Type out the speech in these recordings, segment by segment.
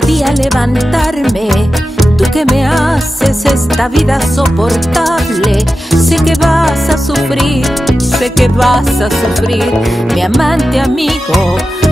día a levantarme, tú que me haces esta vida soportable, sé que vas a sufrir, sé que vas a sufrir, mi amante amigo, mi mi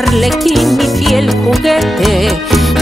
arlequín, mi fiel juguete,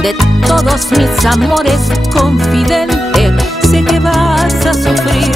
de todos mis amores confidente, sé que vas a sufrir,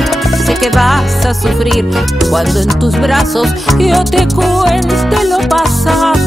sé que vas a sufrir cuando en tus brazos yo te cuente lo pasado.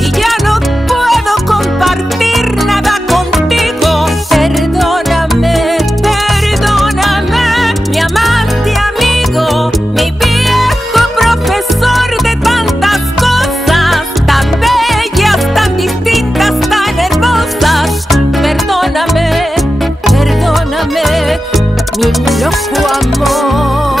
Mi loco amor.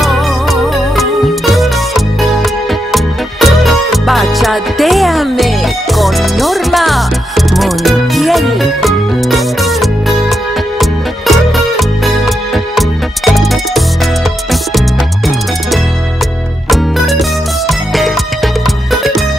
Bachateame con Norma Montiel.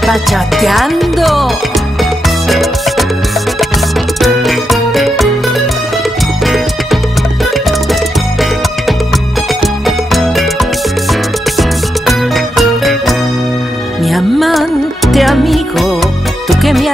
Bachateando.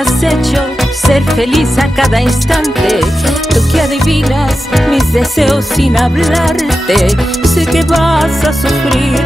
Has hecho ser feliz a cada instante, tú que adivinas mis deseos sin hablarte, sé que vas a sufrir,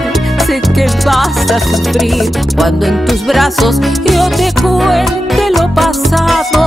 sé que vas a sufrir cuando en tus brazos yo te cuente lo pasado.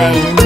Friday.